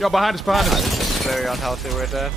Yo, behind us, behind us. This is very unhealthy right there.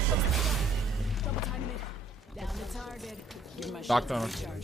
Double timing it. Down the target. Give my Knocked on a him.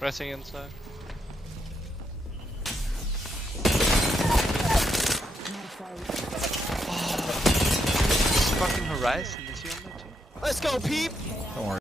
Pressing inside. Not far. Fucking Horizon, is he on that too? Let's go, peep. Don't worry.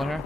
There's multiple in here.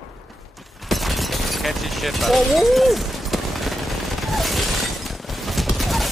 Can't see shit, but Oh, woo!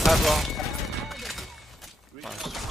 Padlock.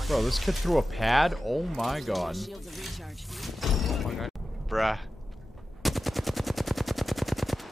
Bro, this kid threw a pad. Oh my god. Shields a recharge. Bruh.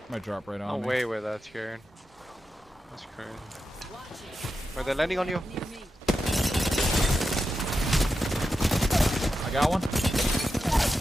Might drop right No on me. way where that's going. That's crazy. Were they landing on you? I got one.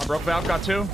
I broke Valk, got two.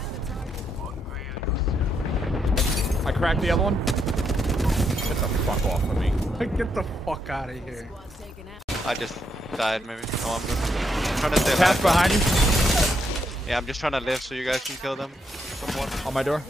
I cracked the other one. Get the fuck off of me. Get the fuck out of here. Squad's taken out. I just died maybe. No, I'm good. I'm trying to stay Path alive. behind you. Yeah, I'm just trying to live so you guys can kill them. Somewhat. On my door.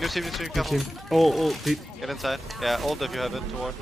New team, new team, careful. Oh, oh, peep. Get inside. Yeah, ult if you have it toward.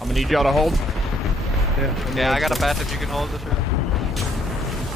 I'm gonna need y'all to hold. Yeah. Yeah, I got a bat if you can hold it.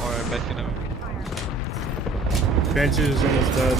Or bet you know. Bench is almost dead.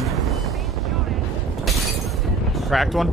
Cracked one.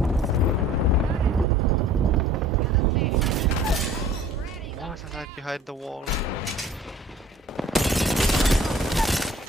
What is that behind the wall?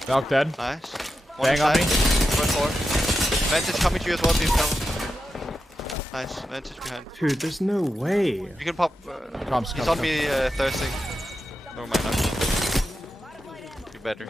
Valk dead. Nice. Bang on me. One more. Vantage coming to you as well, please. Careful. Nice. Vantage behind. Dude, there's no way. You can pop. Uh, Comes, he's comes, on comes. me uh, thirsting. Never mind. Not. You better.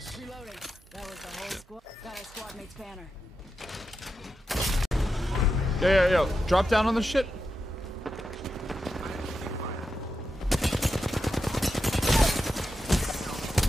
Nice. Reloading. That was the whole squad. Got our squad mate's banner. Yo, yo, yo. Drop down on the shit.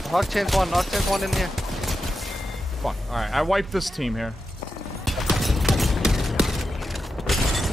Knock chains one. Knock chains one in here. Fuck. Alright, I wiped this team here.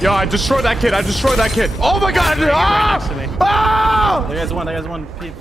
Yo, I destroyed that kid. I destroyed that kid. Oh my god! Ah! next to me. Ah! There guy's one, there guy's one. Peep.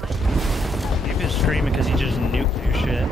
You've screaming because he just nuked your shit.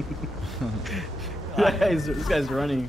Yeah, he's, this guy's running.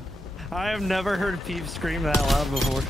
I have never heard Peep scream that loud before.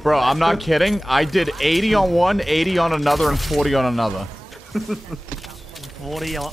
Bro, I'm not kidding. I did 80 on one, 80 on another, and 40 on another. 40 on.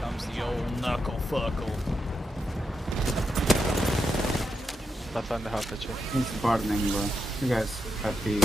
Comes the old knuckle fuckle. That's on the house, that shit. He's pardoning, bro. You guys have happy.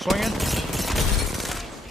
Swinging.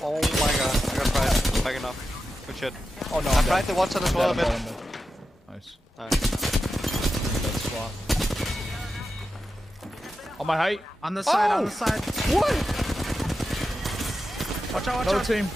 Oh my god. I got fried. Backing up. Good shit. Oh no. I I'm fried dead. the one shot as well a I'm bit. dead, I'm dead, I'm dead. Nice. Nice. Dead spot. On my height. On the side, on Oh! the side. What? Watch out, watch Another out. team.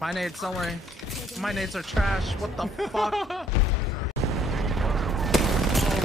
My nades, don't worry. My nades are trash. What the fuck? Oh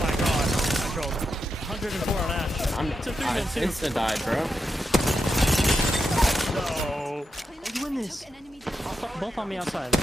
my god. I trolled. 104 on Ash. I'm It's a three I man two. insta died, bro. No. You win this. Took an enemy down. Both both on me outside. Ten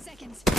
seconds. I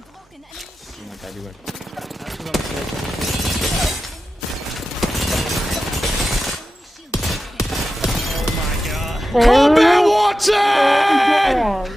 broke an enemy Oh shield. my god, you were. Ash was on the stage. Oh my god. Combat Wattson!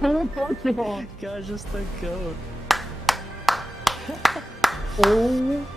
Guy's just the goat. Oh.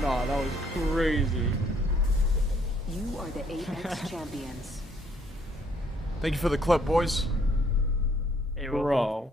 Nah, that was crazy. You are the Apex champions. Thank you for the clip, boys. Hey, welcome. Bro.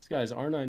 This guy's R9.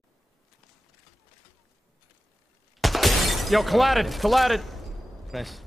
Yo, collided, collided. Nice.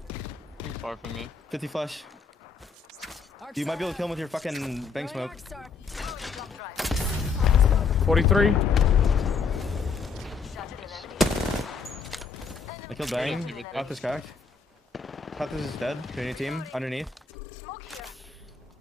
Far from me. 50 flash. You might be able to kill him with your fucking bang smoke. 43. I killed Bang. Top is cracked. Top this is dead. Community team underneath.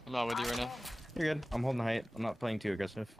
I'm not with you right now. You're good. I'm holding height. I'm not playing too aggressive.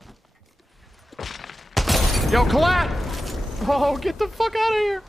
Yo, collat! Oh, get the fuck out of here!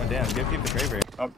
Oh, damn. Give, give the bravery. Oh.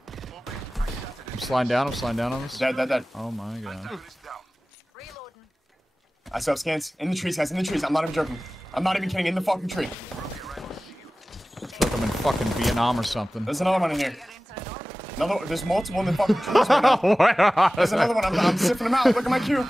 I'm sliding down. I'm sliding down on this. Dead, dead, dead. Oh my god. I still have scans. In the trees, guys. In the trees. I'm not even joking. I'm not even kidding. In the fucking tree. Feel like I'm in fucking Vietnam or something. There's another one in here. Another. There's multiple in the fucking trees right now. There's another one. I'm, I'm sifting them out. Look at my queue.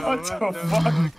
What the fuck?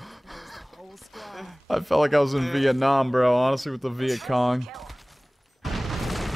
I felt like I was in Vietnam, bro. Honestly, with the Viet Cong.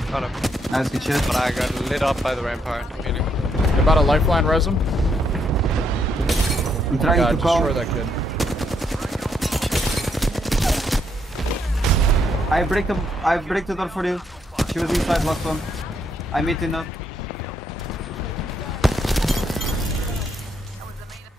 Got him. Nice, good shit. But I got lit up by the rampart. Really. You about a lifeline, Resum? I'm oh trying God, to call. destroy that kid. I break the I break the door for you. She was inside last one. I'm eating up.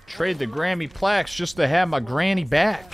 Trade the Grammy plaques just to have my granny back.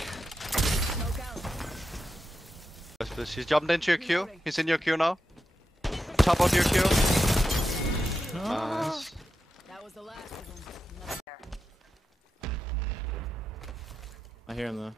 Yes, please. He's jumped into your queue. He's in your queue now. Top of your queue. Nice. That was the last of them. I hear him though.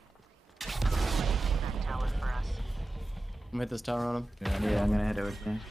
I'm gonna hit this tower on him. Yeah, I'm gonna hit it with me. Round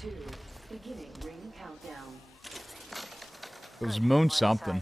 two. Beginning. It was Moon something.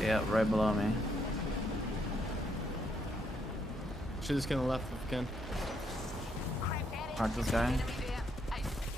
Yeah, right below me. Shoot this kid on the left if you can. Mark this guy.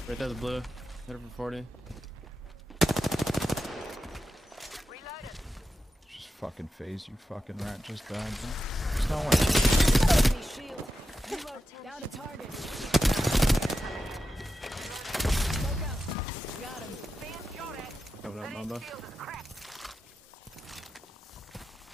Right there's blue. Hit her for 40. Just fucking phase, you fucking rat. Just died. There's no way. Enemy shield. Reload. Down to target. Smoke out. Got him. Coming up, Mamba.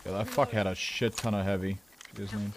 Yeah, that fuck had a shit ton of heavy. If you guys need.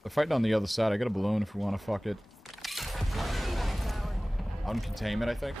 They're fighting on the other side. I got a balloon if we want to fuck it. On containment, I think.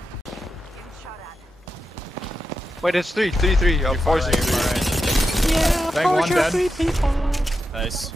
Wait, it's three, three, three. Oh, four, six, three. Bang one dead. Nice.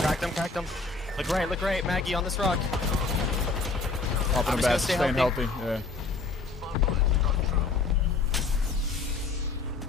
Crack them, crack them. Look right, look right. Maggie on this rock. Popping I'm a just gonna stay staying healthy. healthy. Yeah.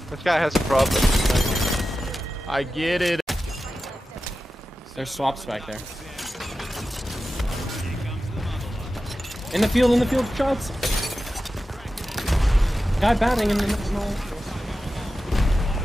This guy has a problem. I get it. There's swaps back there. In the field, in the field, shots. Guy batting in the no.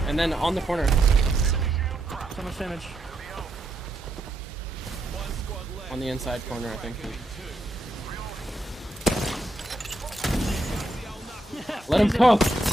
And then on the corner. So much damage. On the inside corner, I think. Let him cook.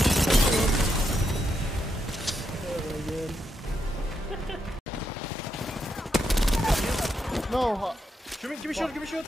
Give me, give me shield, give me shield.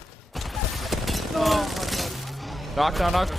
Knock, knock, knock.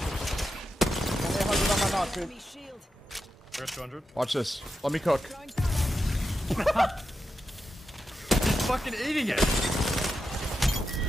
Enemy shield. First 200. Watch this. Let me cook. He's Fucking eating it.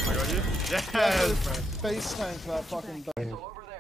I got you. Yes.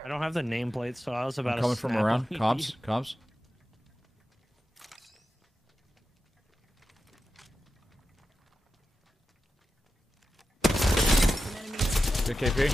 I don't have the nameplate, so I was about to Coming from snap around. on Comms, comms. Get KP.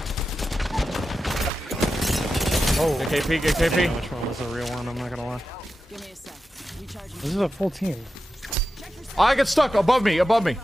Oh. Get KP, get I don't know KP. which one was the real one, I'm not gonna lie. Give me a sec. Recharging. This is a full team. I get stuck above me, above me.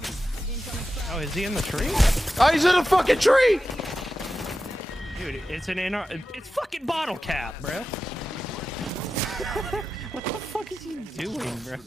Oh, is he in the tree? Oh, he's in a fucking tree. Dude, it's an NR. It's fucking bottle cap, bro. what the fuck is he doing, bro?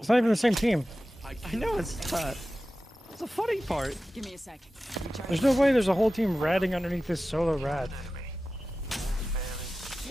It's not even the same team. I know it's not. It's the funny part. Give me a sec. There's no way there's a whole team ratting underneath this solo rat.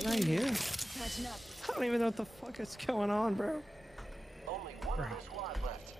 Right here. Catching up. I don't even know what the fuck is going on, bro.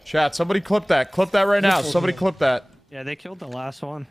Chat, somebody clip that. Clip that right now. Somebody clip that. Yeah, they killed the last one.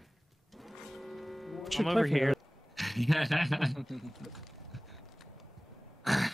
Should I'm over clip me. here.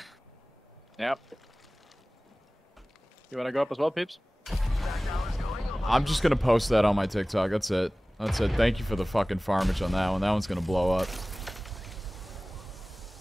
Yep. You wanna go up as well, peeps? I'm just gonna post that on my TikTok. That's it. That's it. Thank you for the fucking farmage on that one. That one's gonna blow up.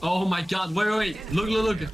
Oh my god, wait, wait, wait. Look, look, look.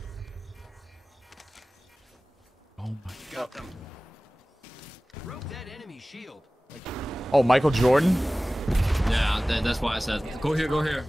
Oh my god. Oh, Michael Jordan? Yeah, that, that's why I said, go here, go here.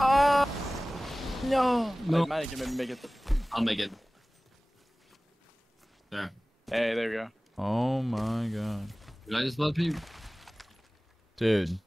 Oh, no. No. Magic can maybe make it. I'll make it. There. Hey, there we go. Oh my god. You like this blood peep? Dude,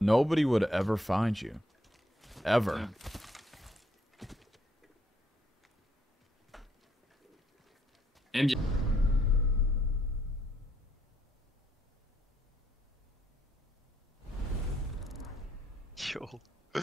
nobody would ever find you. Ever. MJ. Yo.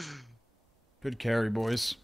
Good carry, boys.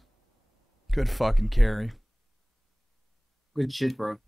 Good fucking carry. Good shit, bro.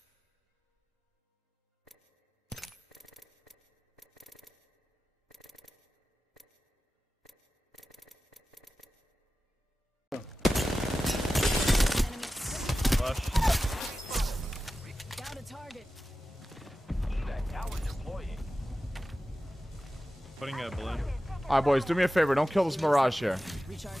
Balloon. Alright, boys, do me a favor. Don't kill this Mirage here. Recharging.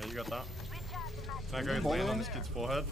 Yeah, you got that. Can I go land on this kid's forehead?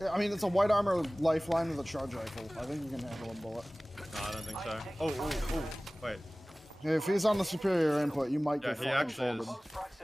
Yeah, I mean, it's a white armor lifeline with a charge rifle. I think you can handle a bullet. No, I don't think so. Oh, oh, oh. Wait. Yeah, if he's on the superior input, you might Yeah, get he fucking actually folded. is.